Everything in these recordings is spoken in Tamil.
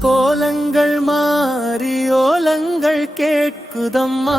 கோலங்கள் மாறி ஓலங்கள் கேட்குதம்மா.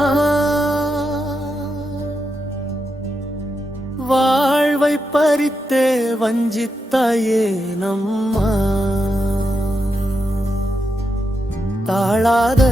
வாழ்வை பறித்தே வஞ்சித்தாயே நம்மா. தாழாத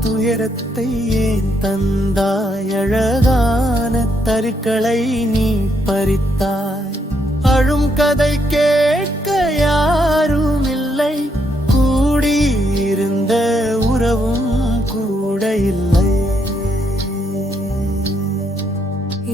துயரத்தை ஏன் தந்தாய்? அழகான தருக்களை நீ பறித்தாய். அழும் கதை கேட்க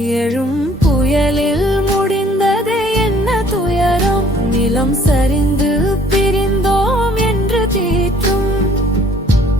எழும் புயலில் முடிந்ததே என்ன துயரம்? நிலம் சரிந்து பிரிந்தோம் என்று தீற்றும்.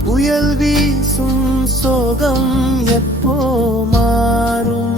புயல் வீசும் சோகம் எப்போ மாறும்?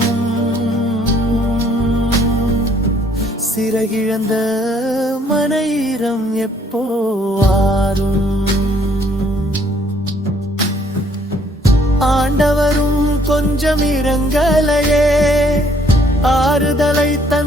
சிறகிழந்த மனைரம் எப்போ ஆறும்? ஆண்டவரும் கொஞ்சம் இறங்கலையே ஆறுதலை தந்த